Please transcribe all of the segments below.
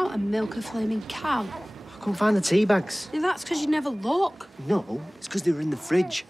out and milk a flaming cow? I couldn't find the tea bags. Yeah, that's because you never look. No, it's because they were in the fridge.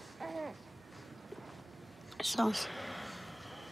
Sauce.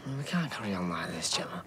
Well, we can't carry on like this, Gemma.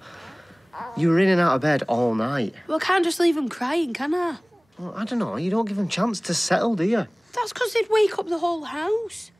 You were in and out of bed all night. Well, I can't just leave them crying, can I? Well, I don't know. You don't give them chance to settle, do you? That's because they'd wake up the whole house.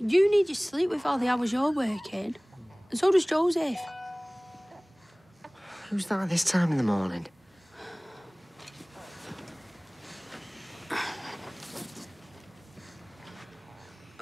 You need your sleep with all the hours you're working. And so does Joseph. Who's that at this time in the morning?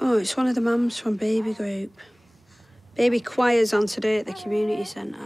Oh, it's one of the mums from Baby Group. Baby choir's on today at the community centre.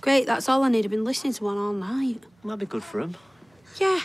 Great, that's all I need. I've been listening to one all night. That'd be good for him. Yeah.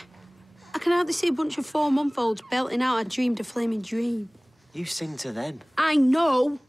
I can hardly see a bunch of four-month-olds belting out I dreamed a flaming dream. You sing to them. I know.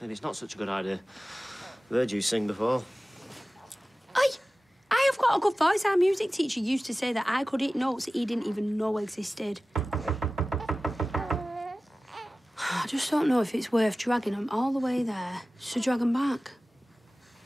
Maybe it's not such a good idea. I've heard you sing before. I, I have got a good voice. Our music teacher used to say that I could hit notes that he didn't even know existed. Just don't know if it's worth dragging him all the way there just to drag him back.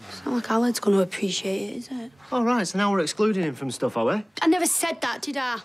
It's not like Aled's going to appreciate it, is it? All right, so now we're excluding him from stuff, are we? I never said that, did I?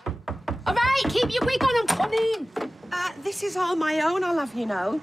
All right, keep your wig on, I'm coming. Uh, this is all my own, I'll have you know.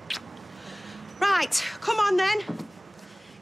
Right, come on then.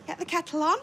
Get the kettle on.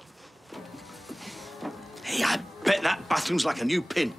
Hey, I bet that bathroom's like a new pin.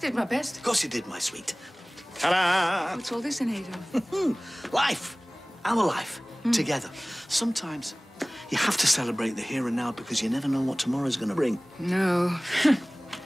Did my best. Of course you did, my sweet. Ta-da! What's all this in aid of? Life. Our life. Mm. Together. Sometimes you have to celebrate the here and now because you never know what tomorrow's going to bring. No.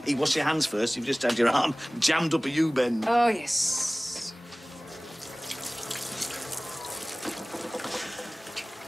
Hey, wash your hands first. You've just had your arm jammed up a U-bend. Oh, yes.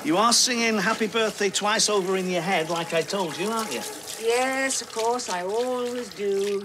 You are singing Happy Birthday twice over in your head like I told you, aren't you? Yes, of course, I always do.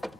Good.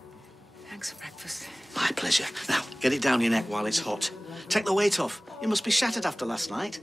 Thanks for breakfast. My pleasure. Now, get it down your neck while it's hot. Take the weight off. You must be shattered after last night.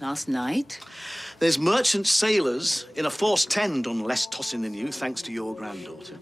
Last night? There's merchant sailors in a force 10 done less tossing than you, thanks to your granddaughter.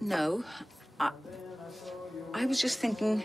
No. I, I was just thinking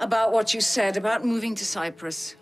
about what you said about moving to Cyprus.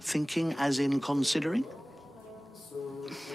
Thinking as in considering?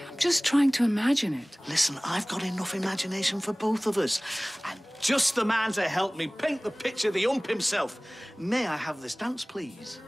I'm just trying to imagine it. Listen, I've got enough imagination for both of us. And just the man to help me paint the picture, the ump himself. May I have this dance, please?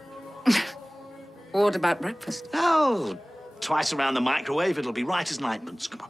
What about breakfast? Oh, twice around the microwave, it'll be right as ninepence. Come on.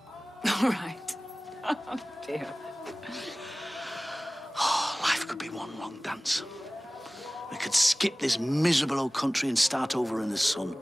All right. Oh, dear. Oh, life could be one long dance. We could skip this miserable old country and start over in the sun.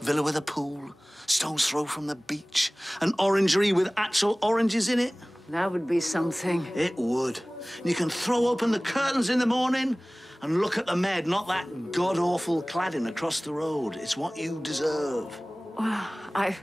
Villa with a pool, stone's throw from the beach, an orangery with actual oranges in it. That would be something. It would. And you can throw open the curtains in the morning and look at the med, not that god-awful cladding across the road. It's what you deserve. Well, I,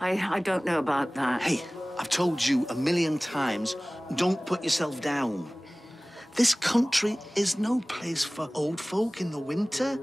I, I don't know about that. Hey, I've told you a million times, don't put yourself down. This country is no place for old folk in the winter.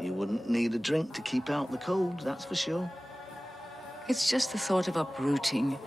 You wouldn't need a drink to keep out the cold, that's for sure. It's just the thought of uprooting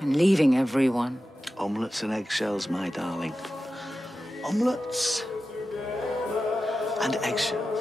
and leaving everyone. Omelettes and eggshells, my darling. Omelettes and eggshells.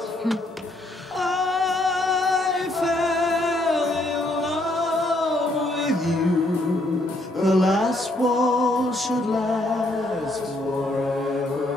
I fell in love with you. The last war should last forever.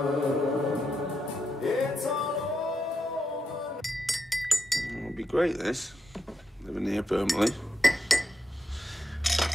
It's all It'll be great, this. Living here permanently.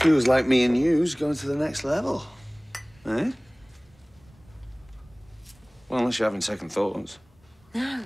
Feels like me and you's going to the next level. Eh? Well, unless you're having second thoughts. No.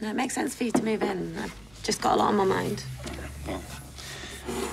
No, it makes sense for you to move in. I've just got a lot on my mind. Well,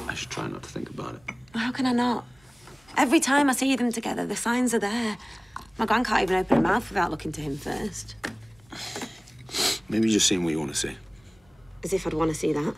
I should try not to think about it. How can I not? Every time I see them together, the signs are there. My gran can't even open her mouth without looking to him first. Maybe you're just seeing what you want to see. As if I'd want to see that.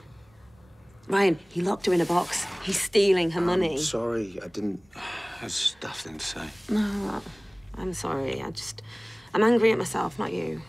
Ryan, he locked her in a box. He's stealing her money. Sorry, I didn't. That's a daft thing to say. No, I'm sorry. I just. I'm angry at myself, not you.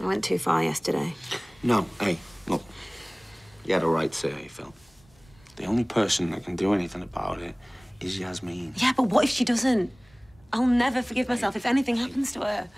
I went too far yesterday. No, hey, look. You had a right to say how you felt. The only person that can do anything about it is Yasmeen. Yeah, but what if she doesn't? I'll never forgive myself if anything happens to her.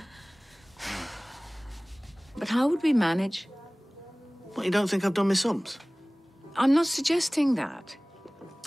But how would we manage? What, you don't think I've done my sums? I'm not suggesting that.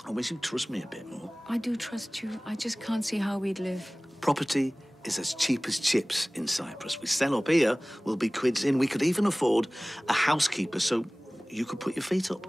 I wish you'd trust me a bit more. I do trust you. I just can't see how we'd live. Property is as cheap as chips in Cyprus. We sell up here, we'll be quids in. We could even afford a housekeeper so you could put your feet up.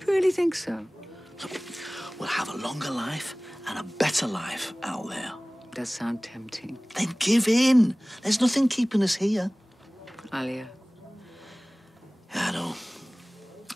You really think so? We'll have a longer life and a better life out there. Does sound tempting. Then give in. There's nothing keeping us here. Alya. I know.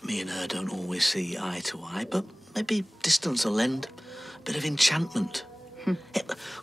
Me and her don't always see eye to eye, but maybe distance will lend a bit of enchantment. Eh,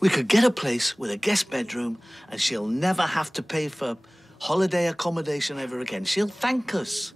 We could get a place with a guest bedroom, and she'll never have to pay for holiday accommodation ever again. She'll thank us.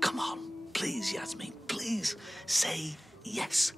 Come on, please, Yasmeen, please say yes.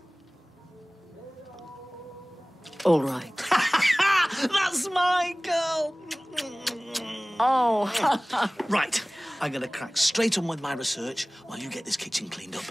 All right. That's my girl. Oh. Right, I'm gonna crack straight on with my research while you get this kitchen cleaned up.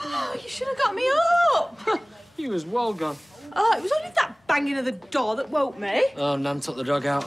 Oh, you should have got me up. You was well gone. Oh, it was only that banging of the door that woke me. Oh, Nan took the dog out.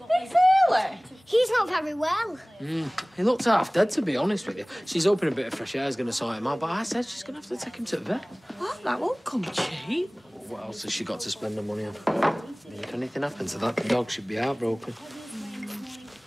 Really? He's not very well. Hmm. He looked half dead, to be honest with you. She's hoping a bit of fresh air is going to sort him out, but I said she's going to have to take him to the vet. Well, that won't come cheap. What else has she got to spend the money on? I mean, if anything happens to that dog, she'd be heartbroken.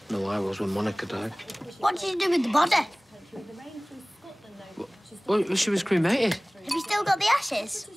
No, I was when Monica died. What did you do with the body? Have Well, she was cremated. Have you still got the ashes?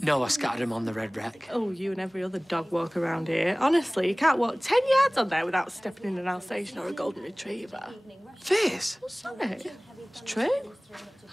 No, I scattered him on the red wreck. Oh, you and every other dog walk around here. Honestly, you can't walk 10 yards on there without stepping in an Alsatian or a Golden Retriever. Fierce? Sorry. It's true.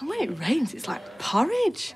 And when it rains, it's like porridge.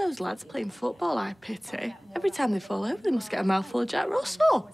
It's those lads playing football I pity. Every time they fall over, they must get a mouthful of Jack Russell.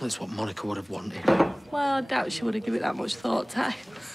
That's what Monica would have wanted. Well, I doubt she would have given it that much thought, eh?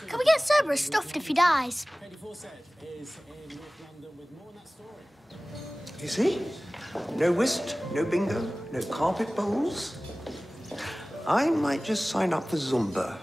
Can we get Cerberus stuffed if he dies? You see? No whist, no bingo, no carpet bowls. I might just sign up for Zumba.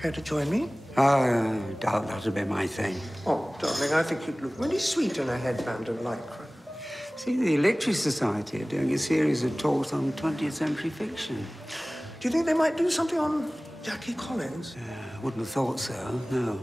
Care to join me? I doubt that'll be my thing. Oh, darling, I think you'd look really sweet in a headband and lycra. See, the Electric Society are doing a series of talks on 20th century fiction. Do you think they might do something on Jackie Collins? I wouldn't have thought so, no.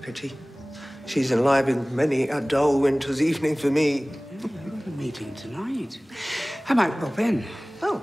Pity. She's enlivened many a dull winter's evening for me. I've got a meeting tonight. I might pop in. Oh.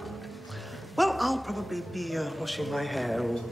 Well, I'll probably be uh, washing my hair or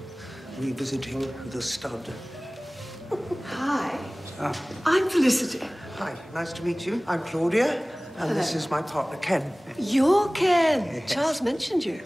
revisiting the stud. Hi. Ah, I'm Felicity. Hi, nice to meet you. I'm Claudia, and this is my partner, Ken. You're Ken. Charles mentioned you.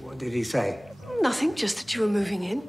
what did he say? Nothing, just that you were moving in.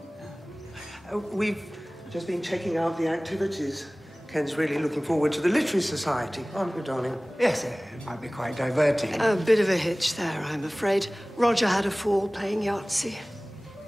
Uh, we've just been checking out the activities. Ken's really looking forward to the Literary Society, aren't you, darling? Yes, uh, it might be quite diverting. A bit of a hitch there, I'm afraid. Roger had a fall playing Yahtzee.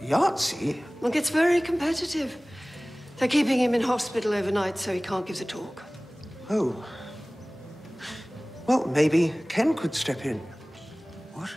Yahtzee? Well, it's very competitive. They're keeping him in hospital overnight so he can't give the talk. Oh. Well, maybe Ken could step in. What?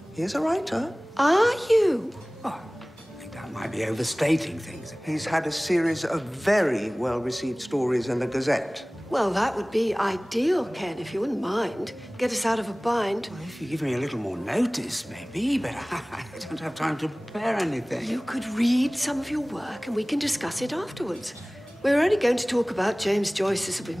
He's a writer. Are you? Oh, I think that might be overstating things. He's had a series of very well-received stories in the Gazette. Well, that would be ideal, Ken, if you wouldn't mind. Get us out of a bind. Well, if you give me a little more notice, maybe, but I don't have time to prepare anything. You could read some of your work and we can discuss it afterwards. We're only going to talk about James Joyce. This will be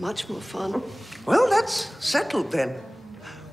much more fun. Well, that's settled then.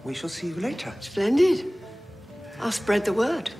We shall see you later. Splendid. I'll spread the word.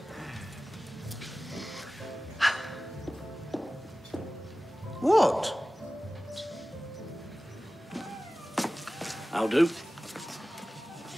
Do.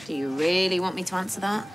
Do you really want me to answer that?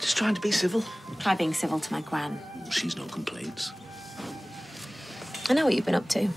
Just trying to be civil. Try being civil to my gran. She's no complaints. I know what you've been up to.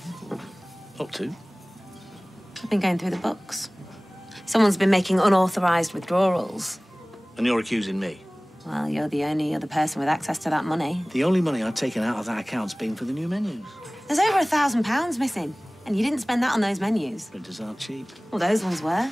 Up to? I've been going through the books. Someone's been making unauthorized withdrawals. And you're accusing me. Well, you're the only other person with access to that money. The only money I've taken out of that account's been for the new menus. There's over a thousand pounds missing, and you didn't spend that on those menus. Printers aren't cheap. Well, those ones were.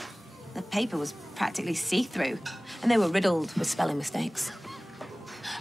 The paper was practically see-through, and they were riddled with spelling mistakes.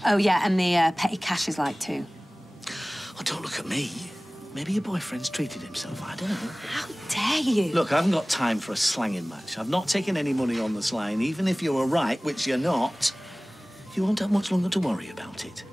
Oh yeah, and the uh, petty cash is like too. Oh, don't look at me. Maybe your boyfriend's treated himself. I don't know. How dare you? Look, I haven't got time for a slanging match. I've not taken any money on the line, even if you were right, which you're not, you won't have much longer to worry about it.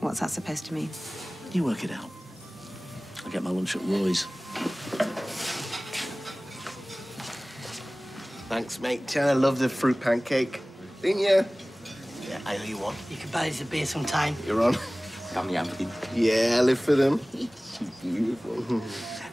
What's that supposed to mean? You work it out. I'll get my lunch at Roy's. Thanks, mate. Tiana loved the fruit pancake. Didn't you? Yeah, I owe you one. You could buy us a beer sometime. You're on. Got me empty. Yeah, I live for them. She's Beautiful.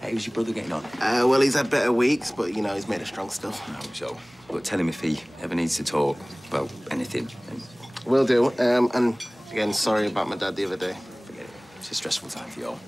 How's your brother getting on? Uh, well, he's had better weeks, but, you know, he's made of strong stuff. I hope so. But tell him if he ever needs to talk about anything. And Will do. Um, and, again, sorry about my dad the other day. forget it. It's a stressful time for you all.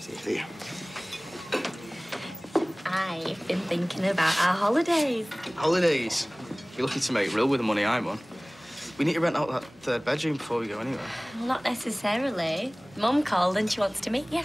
See you. See ya. I've been thinking about our holidays. Holidays. You're lucky to make real with the money I'm on. We need to rent out that third bedroom before we go anywhere. Well, not necessarily. Mum called and she wants to meet you.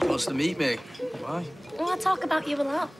She wants to meet me. Why? Well, I talk about you a lot.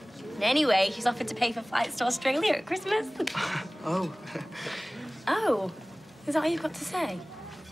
Anyway, she's offered to pay for flights to Australia at Christmas. Oh. oh, is that all you've got to say?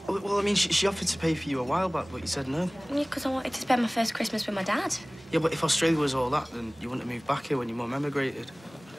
Well, well, I mean, she, she offered to pay for you a while back, but you said no. Yeah, because I wanted to spend my first Christmas with my dad. Yeah, but if Australia was all that, then you wouldn't have moved back here when your mum emigrated.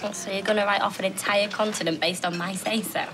Oh, So you're going to write off an entire continent based on my say-so?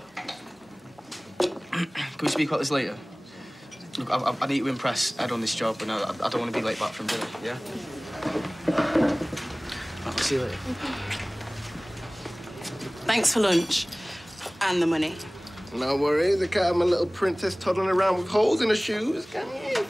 Can we speak about this later? Look, I, I, I need to impress Ed on this job, and I, I don't want to be late back from dinner, yeah? I'll see you later. Thanks for lunch. And the money. No worries. I can't have my little princess toddling around with holes in her shoes, can you?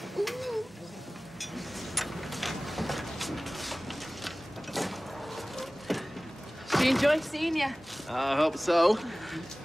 She enjoyed seeing you. I hope so.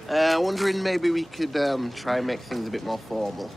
Uh, wondering maybe we could um, try and make things a bit more formal.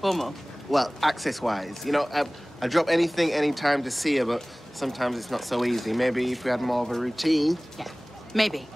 Formal? Well, access-wise. You know, I, I drop anything anytime to see her, but sometimes it's not so easy. Maybe if we had more of a routine. Yeah, maybe.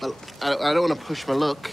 Well, I, I don't want to push my luck.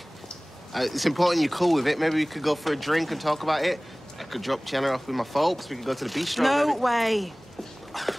Uh, it's important you're cool with it. Maybe we could go for a drink and talk about it. I could drop Jenna off with my folks. We could go to the beach. No maybe. way.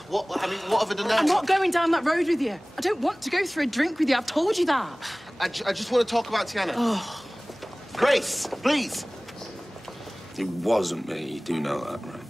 What? I mean, what have I done now? I'm not going down that road with you. I don't want to go through a drink with you. I've told you that. I, ju- I just want to talk about Tiana. Oh. Grace, please. It wasn't me. You do know that, right?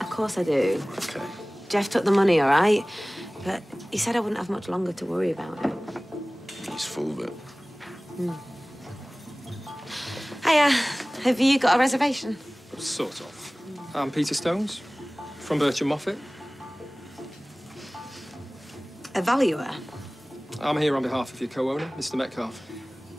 Of course I do. Okay. Geoff took the money, all right? But he said I wouldn't have much longer to worry about it. He's full of it. Hmm. Hiya. Have you got a reservation? Sort of. I'm Peter Stones from Birch and Moffat. A valuer? I'm here on behalf of your co-owner, Mr. Metcalfe.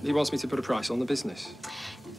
He wants me to put a price on the business.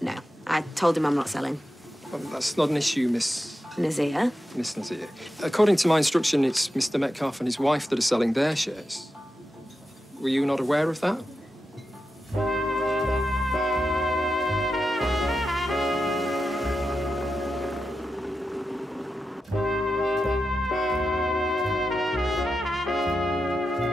No. I told him I'm not selling. Well, that's not an issue, Miss Nazir? Miss Nazir. According to my instruction, it's Mr. Metcalfe and his wife that are selling their shares. Were you not aware of that?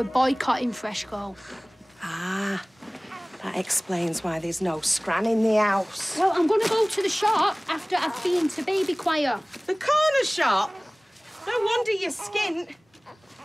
We're boycotting Freshco. Ah, that explains why there's no scran in the house. Well, I'm going to go to the shop after I've been to baby choir. The corner shop? No wonder you're skint.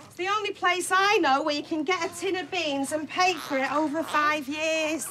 It's the only place I know where you can get a tin of beans and pay for it over five years.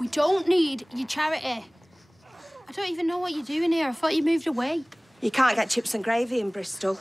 We don't need your charity. I don't even know what you're doing here. I thought you moved away. You can't get chips and gravy in Bristol.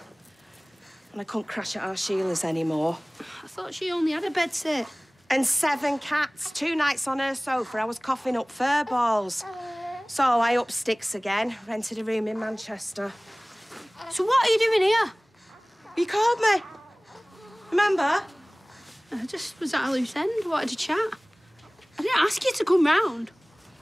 And I couldn't crash at our Sheila's anymore. I thought she only had a bed sit. And seven cats, two nights on her sofa. I was coughing up fur balls. So I up sticks again, rented a room in Manchester. So what are you doing here? You called me. Remember? I just was at a loose end, wanted to chat. I didn't ask you to come round.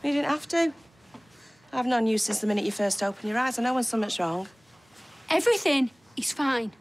You didn't have to. I've known you since the minute you first opened your eyes. I know when something's wrong. Everything is fine.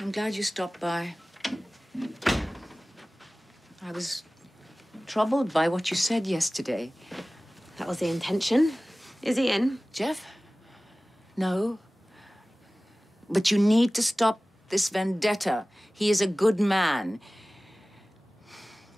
I'm glad you stopped by. I was troubled by what you said yesterday. That was the intention. Is he in? Geoff? No. But you need to stop this vendetta. He is a good man.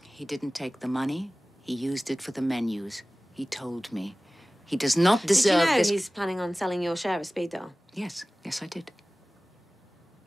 He didn't take the money. He used it for the menus. He told me. He does not deserve did you know this. he's planning on selling your share of Speed Daal? Yes, yes, I did.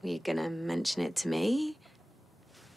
Were you gonna mention it to me?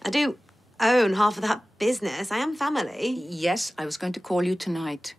I do own half of that business. I am family. Yes, I was going to call you tonight.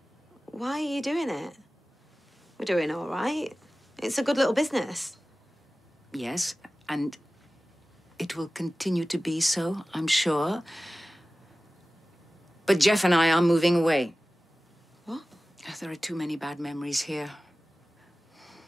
Why are you doing it? We're doing all right. It's a good little business. Yes, and it will continue to be so, I'm sure. But Geoff and I are moving away. What? There are too many bad memories here.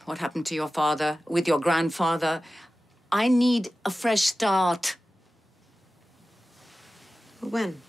What happened to your father, with your grandfather? I need a fresh start. When?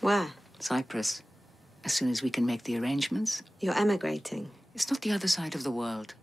Where? Cyprus. As soon as we can make the arrangements. You're emigrating. It's not the other side of the world.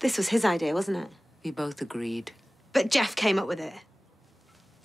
This was his idea, wasn't it? We both agreed. But Geoff came up with it.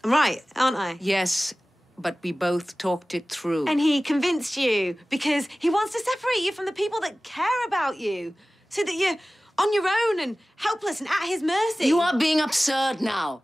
I'm right, aren't I? Yes, but we both talked it through. And he convinced you because he wants to separate you from the people that care about you so that you're on your own and helpless and at his mercy. You are being absurd now.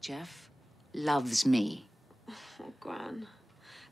Geoff loves me. Oh, Gran.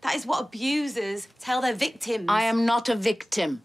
That is what abusers tell their victims. I am not a victim.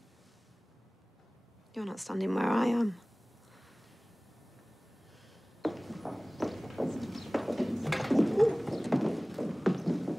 You're not standing where I am.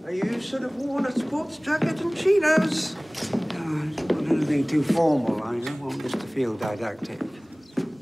Are you sort of worn a sports jacket and chinos? No, I don't want anything too formal. I don't want this to feel didactic.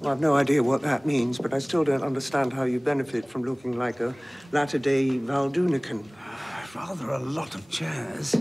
Well, I've no idea what that means, but I still don't understand how you benefit from looking like a latter-day Val Doonican. Rather a lot of chairs.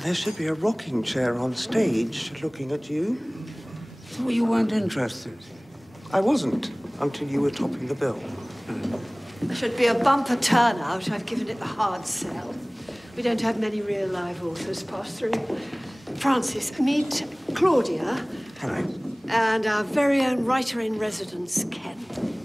There should be a rocking chair on stage looking at you. Thought you weren't interested. I wasn't until you were topping the bill. There should be a bumper turnout. I've given it the hard sell. We don't have many real live authors pass through. Francis, meet Claudia Hello. and our very own writer in residence, Ken.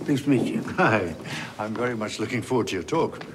Pleased to meet you. Hi. I'm very much looking forward to your talk.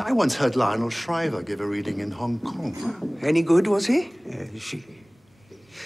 I once heard Lionel Shriver give a reading in Hong Kong. Any good, was he? Uh, she.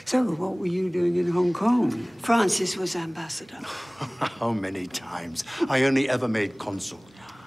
So, what were you doing in Hong Kong? Francis was ambassador. How many times? I only ever made consul.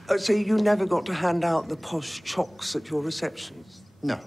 Uh, so you never got to hand out the posh chocks at your receptions? No.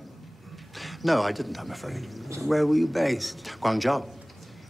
No, I didn't, I'm afraid. Where were you based? Guangzhou.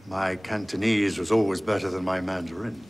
My Cantonese was always better than my Mandarin.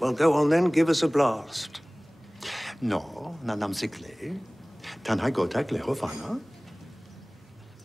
Well, go on then, give us a blast. No, nanam sikle. Tanhai gotak lehofana.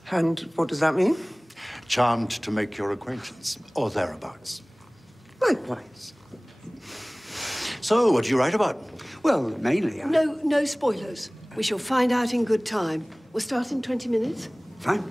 And what does that mean? Charmed to make your acquaintance, or thereabouts. Likewise. So, what do you write about? Well, mainly, I... No, no spoilers. We shall find out in good time. We'll start in 20 minutes. Fine.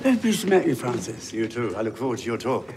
Very pleased to meet you, Francis. You too. I look forward to your talk.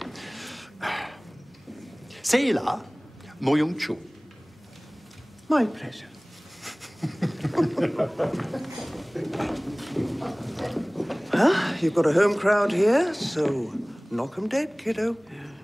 Seila Moyong Chu. My pleasure. huh? You've got a home crowd here, so knock 'em dead, kiddo.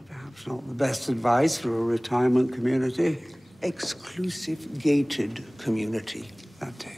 Perhaps not the best advice for a retirement community. Exclusive gated community. That too.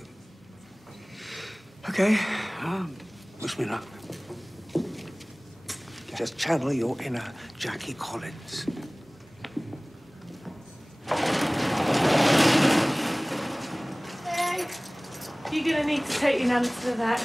Okay. Um, wish me luck. Just channel your inner Jackie Collins. Hey, you're gonna need to take your nan to the vet.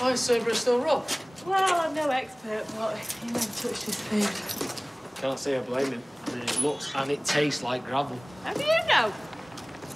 Why is Cerberus still rough? Well, I'm no expert, but he never touched his food. Can't say I blame him. I mean, it looks and it tastes like gravel. How do you know?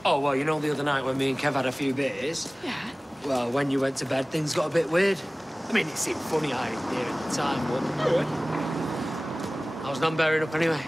Oh, well, you know the other night when me and Kev had a few beers? Yeah. Well, when you went to bed, things got a bit weird. I mean, it seemed funny I did at the time, but... I was none bearing up anyway.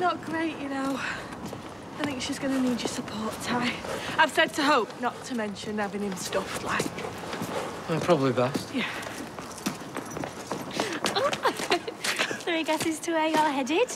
Not great, you know. I think she's gonna need your support, Ty. I've said to Hope not to mention having him stuffed, like. Well, probably best. Yeah. Three guesses to where you're headed.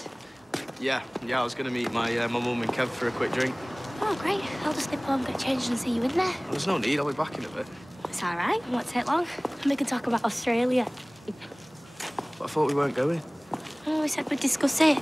Yeah, yeah, I was going to meet my uh, my mum and Kev for a quick drink. Oh, great. I'll just nip home, get changed and see you in there. Well, there's no need, I'll be back in a bit. It's all right. It won't take long. And we can talk about Australia. But I thought we weren't going. Oh, we said we'd discuss it.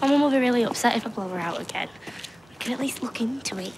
My mum will be really upset if I blow her out again. We can at least look into it.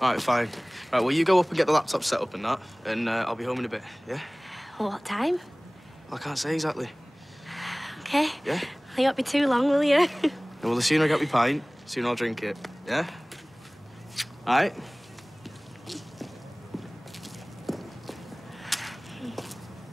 All right, fine. Right, well, you go up and get the laptop set up and that, and uh, I'll be home in a bit, yeah? What time? I can't say exactly. Okay. Yeah? You won't be too long, will you? Well, the sooner I get my pint, the sooner I'll drink it, yeah? All right?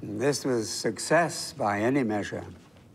This was success by any measure,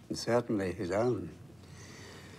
and certainly his own.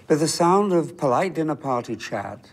But the sound of polite dinner party chat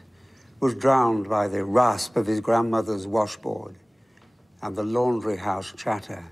was drowned by the rasp of his grandmother's washboard and the laundry house chatter,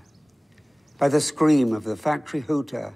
by the scream of the factory hooter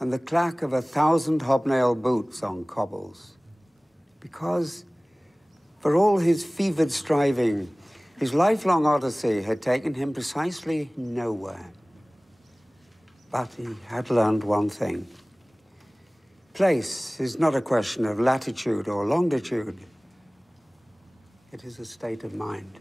and the clack of a thousand hobnail boots on cobbles. Because, for all his fevered striving, His lifelong odyssey had taken him precisely nowhere. But he had learned one thing. Place is not a question of latitude or longitude. It is a state of mind.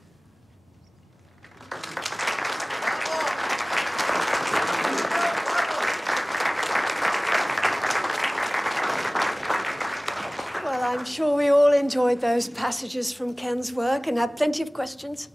Well, I'm sure we all enjoyed those passages from Ken's work and had plenty of questions.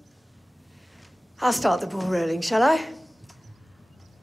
I'll start the ball rolling, shall I?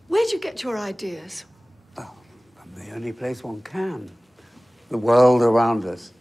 Where'd you get your ideas? From the only place one can the world around us.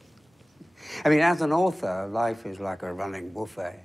I mean, as an author, life is like a running buffet.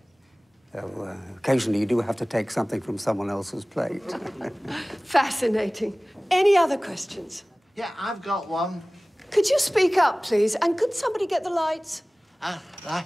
So, uh, occasionally, you do have to take something from someone else's plate. Fascinating. Any other questions? Yeah, I've got one. Could you speak up, please? And could somebody get the lights? Uh, like,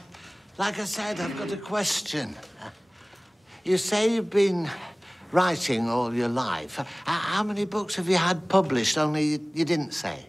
like I said, I've got a question. You say you've been writing all your life. How many books have you had published, only you, you didn't say?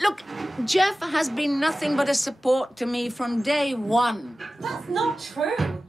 Look, Geoff has been nothing but a support to me from day one. That's not true.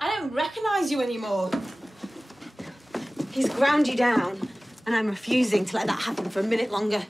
I don't recognize you anymore. He's ground you down, and I'm refusing to let that happen for a minute longer.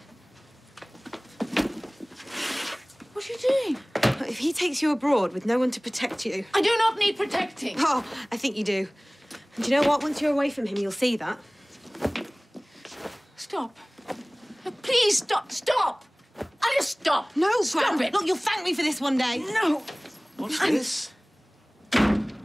What are you doing? If he takes you abroad with no one to protect you. I do not need protecting. Oh, I think you do. And do you know what? Once you're away from him, you'll see that. Stop. Please stop. Stop. Alya, stop. No, Stop Gran. it. Look, you'll thank me for this one day. No. What's this?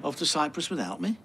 Off to Cyprus without me?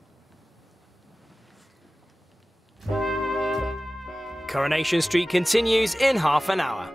Coronation Street continues in half an hour.